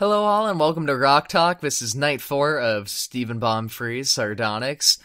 Hello, all, and welcome to Rock Talk. This is night four of Steven Bomb Freeze Sardonyx.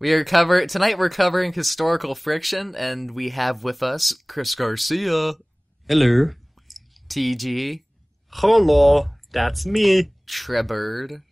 We are cover tonight. We're covering historical friction, and we have with us Chris Garcia, Hello. TG, Hello, that's me. Trebird,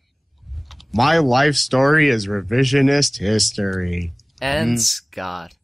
My life story is revisionist history. and mm. Scott.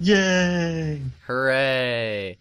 Yay. Hooray!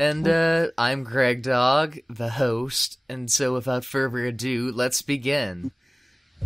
And uh, I'm Greg Dog, the host. And so, without further ado, let's begin.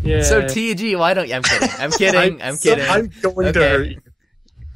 Yeah. So, TG, why don't you? I'm kidding. I'm kidding. I'm, so- kidding. I'm going to hurt you.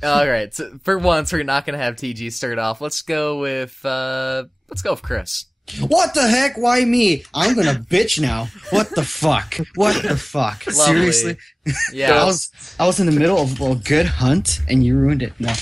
All right. So for once, we're not gonna have TG start off. Let's go with uh, let's go with Chris. What the heck? Why me? I'm gonna bitch now. What the fuck? What the fuck? Lovely. Seriously? I Yeah. was I was in the middle of a good hunt and you ruined it. No,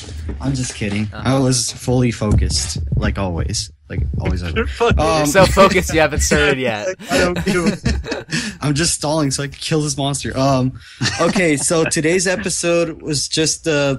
I'm just kidding. I Uh-huh. was fully focused, like always. Like always. I was. Fuck Um, You're so focused, you haven't started yet. I don't give a I'm just stalling so I can kill this monster. Um, okay, so today's episode was just uh,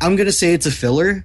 I'm gonna say it's a filler,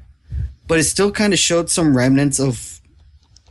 but it still kind of showed some remnants of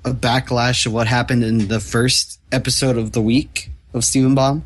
a backlash of what happened in the first episode of the week of Steven Bomb,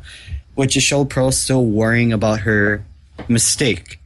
which is Show Pro still worrying about her mistake,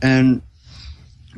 and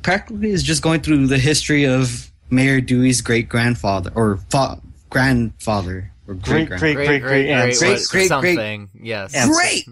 practically is just going through the history of Mayor Dewey's great grandfather or fa- grandfather or great Great, great great, Great, great, great, ancestor. what- Great, great, something. Yes. Yeah. great.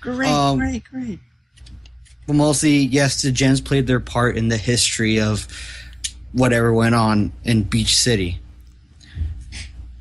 Great, Um, great, great. But mostly, yes, the gems played their part in the history of whatever went on in Beach City.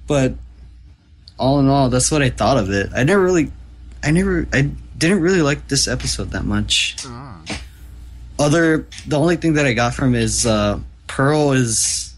But all in all, that's what I thought of it. I never really, I never, I didn't really like this episode that much. Mm. Other, the only thing that I got from is uh, Pearl is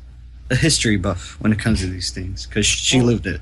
a history buff when it comes to these things because she Well- lived it.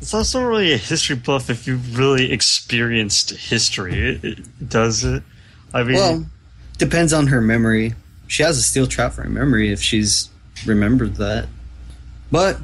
It's also really a history buff if you've really experienced history. It, it, does it? I mean, Well, depends on her memory. She has a steel trap for her memory if she's remembered that. But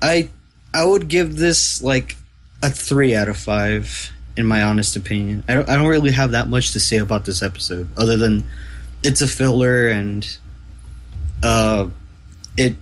I I would give this like a three out of five in my honest opinion. I don't I don't really have that much to say about this episode other than it's a filler and uh it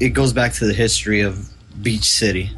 it goes back to the history of Beach City.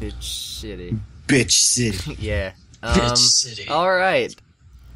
Bitch City. Bitch City. Yeah. Um, City. all right.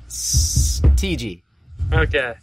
S- TG. Okay.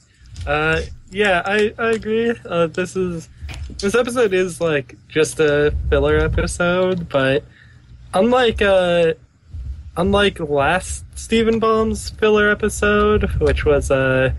Uh, yeah, I, I agree. Uh, this is this episode is like just a filler episode, but unlike uh, unlike last Steven Bomb's filler episode, which was uh,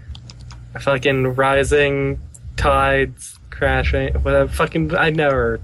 a fucking rising tides crashing. Whatever. Fucking I never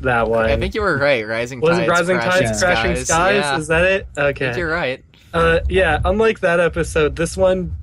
that one. I think you were right. Rising was tides, Rising crashing Tides, Crashing Skies? Yeah. Is that it? I Okay. think you're right. Uh, yeah, unlike that episode, this one,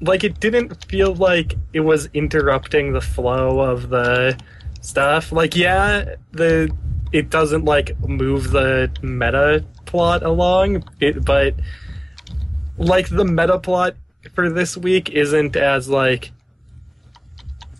like, it didn't feel like it was interrupting the flow of the stuff. Like, yeah, the it doesn't like move the meta plot along, it, but like the meta plot for this week isn't as like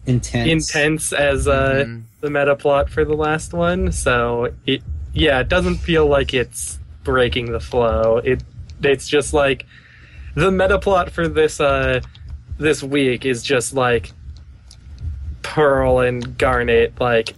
Intense. intense as uh, Mhm. the meta plot for the last one. So it, yeah, it doesn't feel like it's breaking the flow. It, it's just like the meta plot for this uh, this week is just like Pearl and Garnet like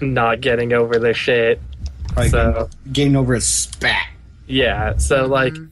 not getting over their shit. Probably so- getting, getting over a spat. Yeah, so like Mhm.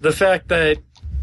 the fact that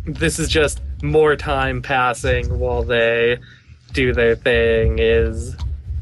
this is just more time passing while they do their thing is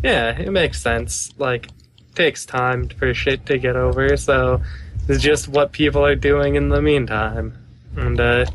yeah, it makes sense. Like takes time for shit to get over, so it's just what people are doing in the meantime. And uh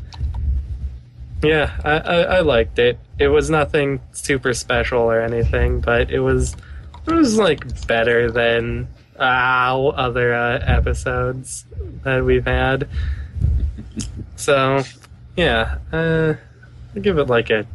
yeah, I, I, I liked it. It was nothing super special or anything, but it was it was like better than uh, other uh, episodes that we've had. So, yeah, uh, I give it like a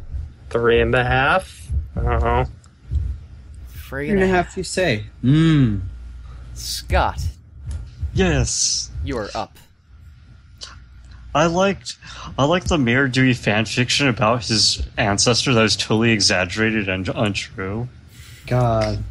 three and a half. I don't know. Three Three and a half, you say? Mmm. Scott, yes. you are up. I liked I liked the Mayor Dewey fan fiction about his ancestor that was totally exaggerated and untrue. God.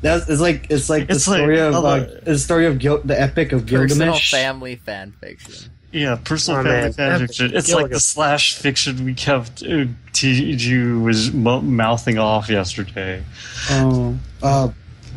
That's it's like it's like the It's like- story of uh, like- the story of Gil- the epic of Gilgamesh. Personal family fan fiction. Yeah, personal Oh, family man. fan Epic. fiction. It's Gilga- like the slash fiction we kept uh, TG was m- mouthing off yesterday. Oh, uh,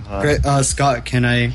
Uh, Gre- uh, Scott, can I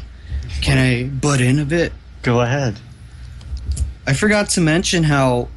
Can I butt in a bit? Go ahead. I forgot to mention how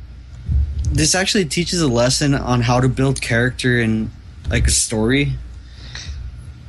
this actually teaches a lesson on how to build character in like a story.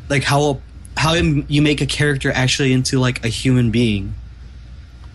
Like how how you make a character actually into like a human being.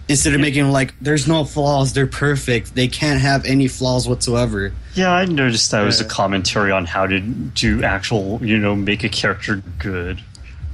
Instead of making like there's no flaws, they're perfect. They can't have any flaws whatsoever. Yeah, I noticed that was a commentary on how to do actual, you know, make a character good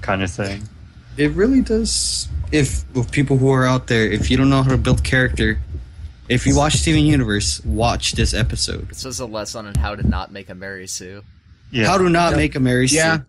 kind of thing. It really does. If with people who are out there, if you don't know how to build character, if you watch Steven Universe, watch this episode. This was a lesson on how to not make a Mary Sue. Yeah. How to not make a Mary Sue. Yeah.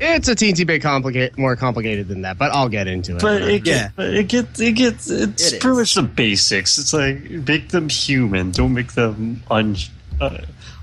It's a teensy bit complicated, more complicated than that, but I'll get into it. But it, Yeah. yeah. but it gets it gets it's It pretty is. much the basics. It's like make them human. Don't make them un. Uh,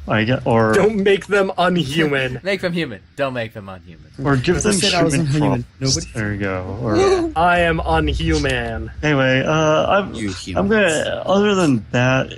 I get or Don't make them unhuman. Make them human. Don't make them unhuman. or give I them said I was human unhuman. problems. Nobody- There you go. Or I am unhuman. anyway, uh, I'm You I'm gonna. Other than that,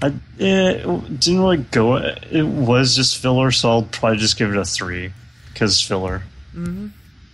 I it didn't really go. It was just filler, so I'll probably just give it a three because filler.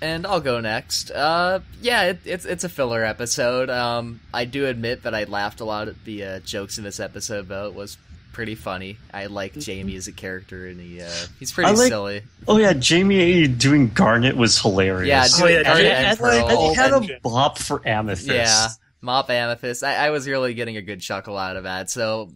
And I'll go next. Uh, yeah, it, it's it's a filler episode. Um, I do admit that I laughed a lot at the uh, jokes in this episode, though. It was pretty funny. I like Jamie as a character, and he uh, he's pretty like- silly. Oh yeah, Jamie doing Garnet was hilarious. Yeah, Oh, yeah, Garnet Garnet and and, and he had a bop for Amethyst. Yeah, Mop Amethyst. I, I was really getting a good chuckle out of that. So,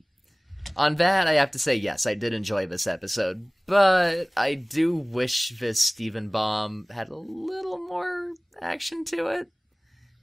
on that, I have to say yes, I did enjoy this episode, but I do wish this Steven Bomb had a little more action to it.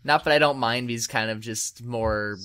Not that I don't mind these kind of just more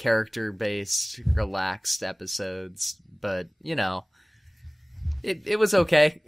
character based, relaxed episodes, but you know, it it was okay.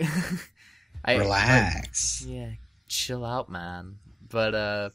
I, Relax. yeah, chill out, man. But uh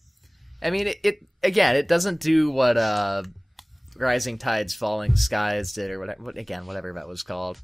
I mean it, it again, it doesn't do what uh Rising Tides Falling Skies did or whatever again, whatever that was called.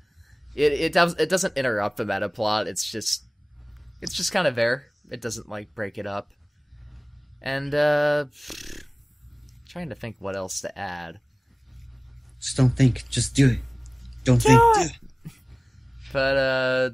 It it does it doesn't interrupt the meta plot. It's just it's just kind of there. It doesn't like break it up. And uh trying to think what else to add. Just don't think. Just do it. Don't think. Do it. But uh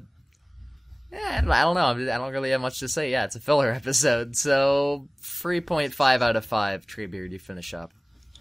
yeah, I don't, I don't know. I don't really have much to say. Yeah, it's a filler episode. So 3.5 out of 5 Treebeard, you finish up.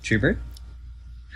Treebird?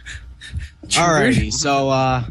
Alrighty, so uh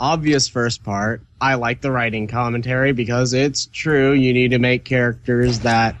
obvious first part. I like the writing commentary because it's true. You need to make characters that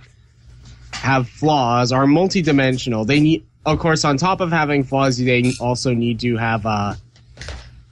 have flaws, are multidimensional. They need, of course, on top of having flaws, they also need to have uh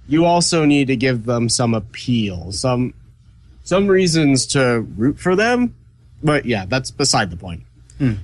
You also need to give them some appeal, some some reasons to root for them. But yeah, that's beside the point. Hmm.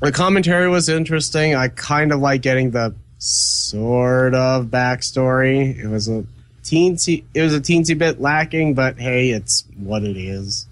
The commentary was interesting. I kind of like getting the sort of backstory. It was a teensy, it was a teensy bit lacking, but hey, it's what it is.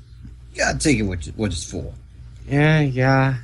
Gotta take it what, you- what it's for. Yeah, yeah,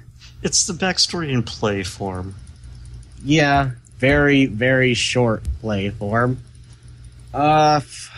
It's the backstory in play form. yeah. Very, very short play form. Uh, f-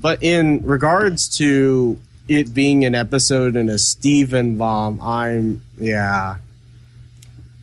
but in regards to it being an episode in a Steven bomb, I'm yeah.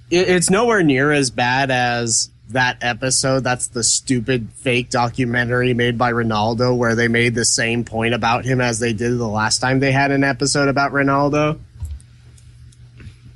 It, it's nowhere near as bad as that episode. That's the stupid fake documentary made by Ronaldo, where they made the same point about him as they did the last time they had an episode about Ronaldo.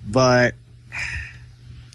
But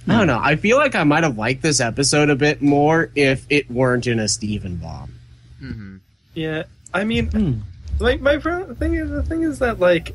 I don't know. I feel like I might have liked this episode a bit more if it weren't in a Steven bomb. hmm Yeah, I mean, Hmm. like my pro- thing is the thing is that like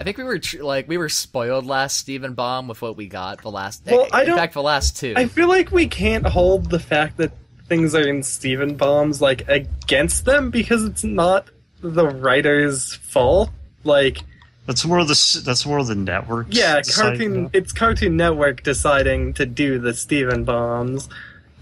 I think we were tr- like we were spoiled last Steven Bomb with what we got the last. Well, I in don't- fact, the last two. I feel like we can't hold the fact that things are in Steven bombs like against them because it's not the writer's fault. Like, That's more of the that's more of the network. yeah, deciding cartoon. that. It's Cartoon Network deciding to do the Steven bombs.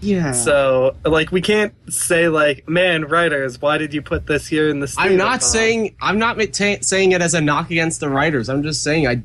Yeah. So, like, we can't say like, man, writers, why did you put this here in the? Steven I'm not bomb?" saying I'm not ma- saying it as a knock against the writers. I'm just saying I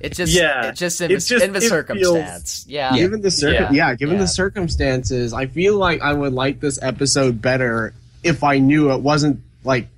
it just Yeah, it just in, it's the, just- in the it circumstance. Yeah. given the circum- Yeah. yeah. given Yeah. the circumstances, I feel like I would like this episode better if I knew it wasn't like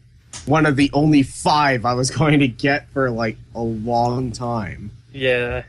one of the only five I was going to get for like a long time. Yeah,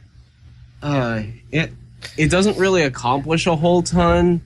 Uh, it it doesn't really accomplish a whole ton,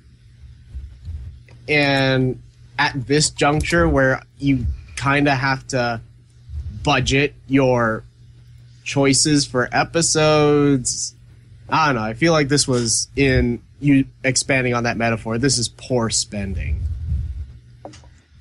and at this juncture where you kind of have to budget your choices for episodes. I don't know. I feel like this was in you expanding on that metaphor. This is poor spending.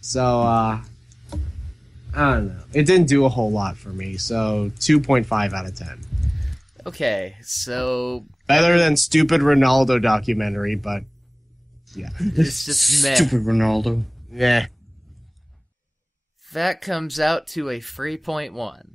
So uh I don't know. It didn't do a whole lot for me. So 2.5 out of 10. Okay, so Better than stupid Ronaldo documentary, but yeah. it's just meh. Stupid Ronaldo. Yeah. That comes out to a 3.1.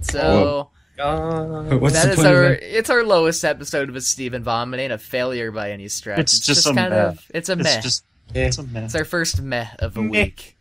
So Uh, What's that the is point our of it's our lowest episode with Steven Bomb. It ain't a failure by any stretch. It's just a kind meh. of it's a It's meh. just it's a mess. It's our first meh of the Meh. week.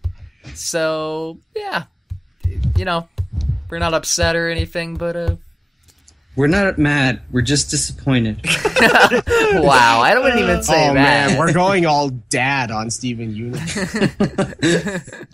So yeah, you know, we're not upset or anything, but uh, We're not mad. We're just disappointed. wow, I wouldn't even say oh that. man, we're going all dad on Steven Universe.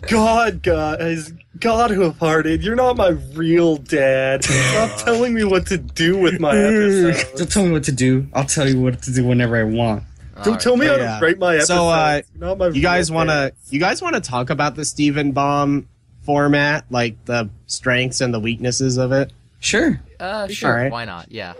God, guys, God who parted, you're not my real dad. Stop telling me what to do with my episodes. Don't tell me what to do. I'll tell you what to do whenever I want. Don't tell me how Yeah. to write my episodes. So, uh, You're not my you guys want to you guys want to talk about the Steven Bomb format, like the strengths and the weaknesses of it? Sure. Uh, sure, Alright. why not? Yeah.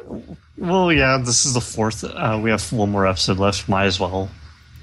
Well, yeah, this is the fourth. Uh, we have one more episode left. Might as well,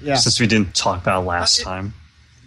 Yeah, since we didn't talk about it last time.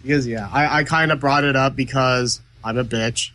because yeah, I, I kind of brought it up because I'm a bitch.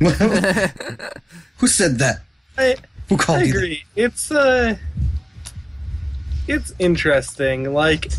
Who said that? I, Who called I you? that? agree. It's uh, it's interesting. Like,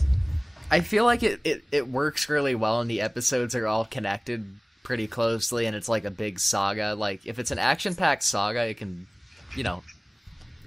I feel like it, it, it works really well, and the episodes are all connected pretty closely, and it's like a big saga. Like, if it's an action packed saga, it can, you know,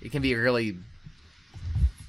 it can be a really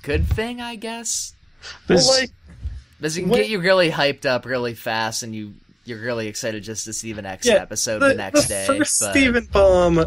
good thing, I guess. But well, like, Because it can What- get you really hyped up really fast, and you you're really excited just to see the next yeah, episode the, next day. first but- Steven Bomb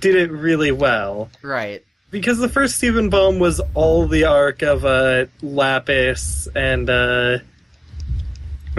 did it really well. right? Because the first Steven Bomb was all the arc of uh, Lapis and uh,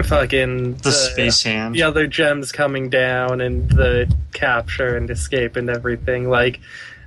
fucking the space hand. the other gems coming down and the capture and escape and everything. Like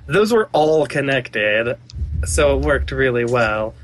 those were all connected, so it worked really well.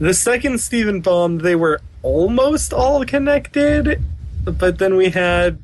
The second Steven Bomb, they were almost all connected, but then we had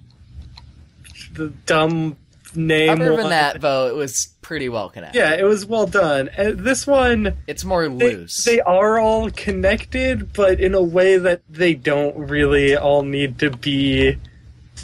the dumb name. Other than one. that, though, it was pretty well connected. Yeah, it was well done. And this one, it's more they, loose. they are all connected, but in a way that they don't really all need to be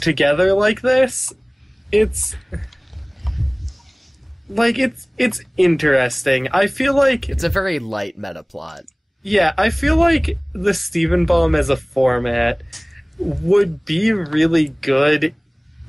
together like this. It's like it's it's interesting. I feel like it's a very light meta plot. yeah, I feel like the Steven Bomb as a format would be really good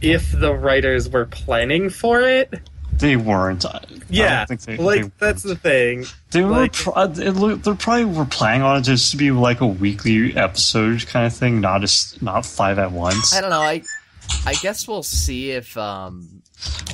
if the writers were planning for it. They weren't. I- I Yeah, don't think they, like they, that's the thing. they were. like- pro- it they probably were planning on it just to be like a weekly episode kind of thing, not just not five at once. I don't know. I I guess we'll see if um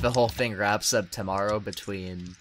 the whole thing wraps up tomorrow between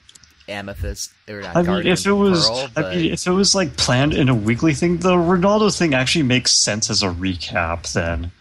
Amethyst or not I mean, if it was, Pearl, I mean, if it was like planned in a weekly thing, the Ronaldo thing actually makes sense as a recap. Then,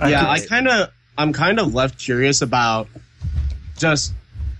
yeah, could- I kind of I'm kind of left curious about just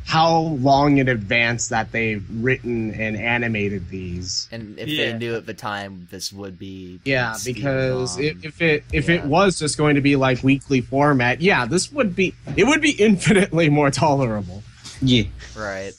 how long in advance that they've written and animated these. and if Yeah. they knew at the time this would be Yeah, because Baum. if, if it if Yeah. it was just going to be like weekly format, yeah, this would be it would be infinitely more tolerable. Yeah. right.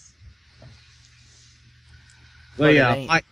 But But yeah, my,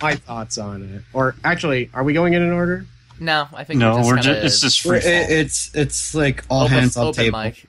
my thoughts on it. Or actually, are we going in an order? No, I think no, we're we're just, just, it's just free. it- it's it's like all open, hands on open table. mic.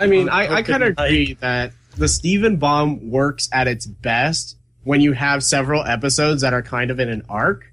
I mean, I, I kind of agree that the Steven Bomb works at its best when you have several episodes that are kind of in an arc.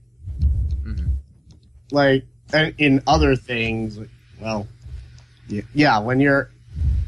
Mhm. Like, in other things, well, yeah, yeah, when you're.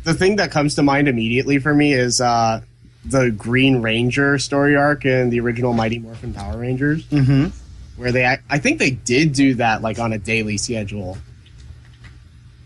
The thing that comes to mind immediately for me is uh, the Green Ranger story arc in the original Mighty Morphin Power Rangers, Mm-hmm. Where they, I think they did do that like on a daily schedule.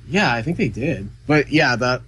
Yeah, I think they did. But yeah, the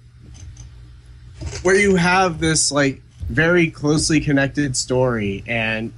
where you have this like very closely connected story and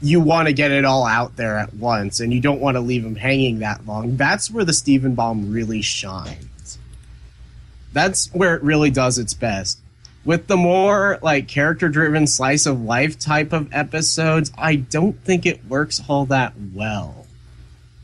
you want to get it all out there at once and you don't want to leave them hanging that long. That's where the Steven Bomb really shines. That's where it really does its best. With the more like character driven slice of life type of episodes, I don't think it works all that well.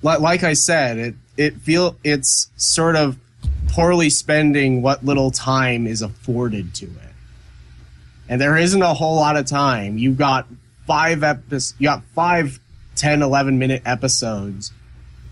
Li- Like I said, it it feel it's sort of poorly spending what little time is afforded to it. and there isn't a whole lot of time. You've got five episodes, you got five 10, 11 minute episodes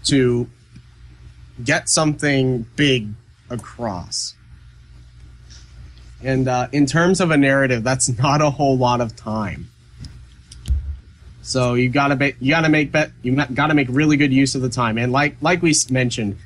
to get something big across. And uh, in terms of a narrative, that's not a whole lot of time. So you gotta make you gotta make bet you gotta make really good use of the time. And like like we s- mentioned,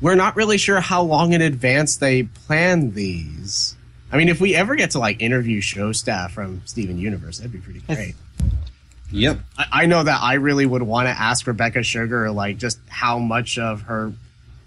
we're not really sure how long in advance they plan these. I mean, if we ever get to like interview show staff from Steven Universe, that'd be pretty great. Yep. I, I know that I really would want to ask Rebecca Sugar like just how much of her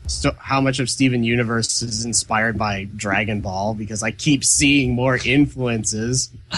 sto- how much of Steven Universe is inspired by Dragon Ball because I keep seeing more influences.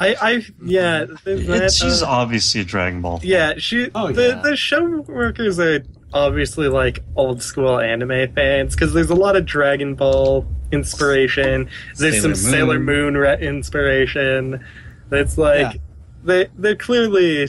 I, I yeah, th- that, she's uh, obviously a Dragon Ball. fan. yeah. She Oh, the yeah. the show workers are obviously like old school anime fans because there's a lot of Dragon Ball inspiration. There's Sailor some Sailor Moon. Moon re- inspiration. That's like Yeah. they they're clearly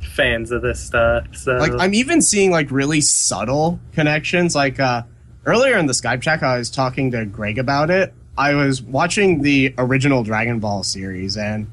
fans of this stuff. So Like I'm even seeing like really subtle connections. Like uh earlier in the Skype chat, I was talking to Greg about it. I was watching the original Dragon Ball series, and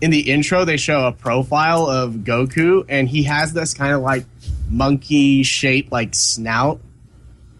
in the intro, they show a profile of Goku, and he has this kind of like monkey shaped like snout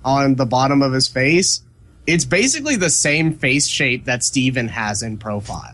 on the bottom of his face. It's basically the same face shape that Steven has in profile.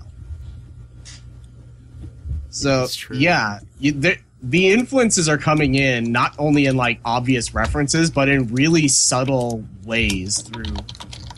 So yeah, you, the, the influences are coming in not only in like obvious references, but in really subtle ways through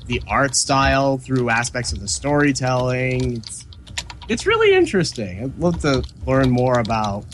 the art style, through aspects of the storytelling. It's, it's really interesting. I'd love to learn more about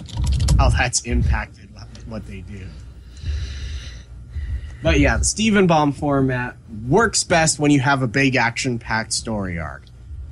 how that's impacted what, they do. But yeah, the Steven Bomb format works best when you have a big action-packed story arc.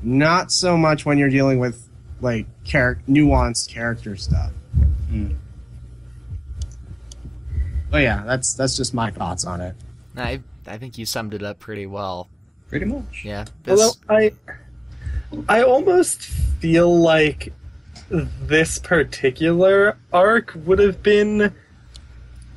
Not so much when you're dealing with like char- nuanced character stuff. Hmm. But yeah, that's that's just my thoughts on it. I I think you summed it up pretty well. Pretty much. Yeah. Although This, I, I almost feel like this particular arc would have been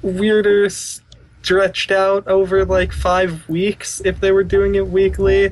weirder, stretched out over like five weeks if they were doing it weekly,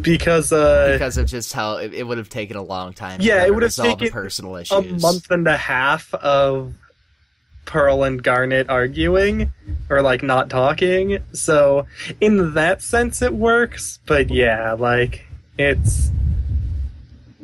because uh, because of just how it, it would have taken a long time. Yeah, to it would have taken personal issues. a month and a half of Pearl and Garnet arguing or like not talking. So in that sense, it works. But yeah, like it's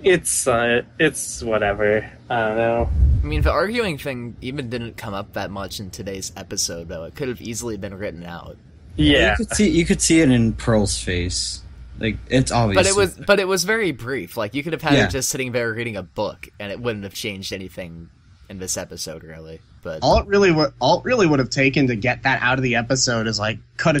it's uh, it's whatever. I don't know. I mean, the arguing thing even didn't come up that much in today's episode, though. It could have easily been written out. Yeah, You could see you could see it in Pearl's face. Like it's obvious. But it was, but it was very brief. Like you could have had Yeah. her just sitting there reading a book, and it wouldn't have changed anything in this episode, really. But All it really would all it really would have taken to get that out of the episode is like cut a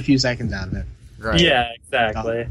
few seconds out of it. right. yeah, exactly.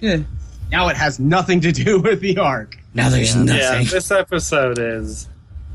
Yeah. Now it has nothing to do with the arc. Now there's Yeah. Yeah, this episode is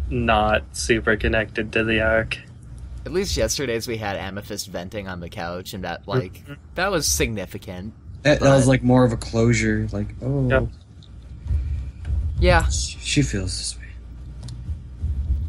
not super connected to the arc. At least yesterday's we had Amethyst venting on the couch, and that like Mm-hmm. that was significant. That, that was like more of a closure. Like oh, Yep. Yeah. she she feels this way.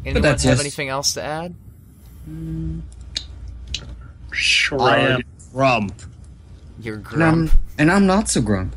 Anyone that's have just- anything else to add? Shrimp. Rump. Your And grump. I'm and I'm not so grump.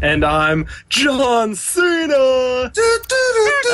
And I'm John Cena.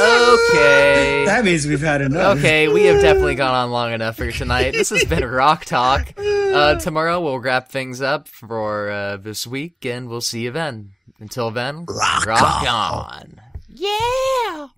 Okay. That means we've had enough. Okay, we have definitely gone on long enough for tonight. This has been Rock Talk. Uh, tomorrow we'll wrap things up for uh, this week, and we'll see you then. Until then, rock, on. Yeah.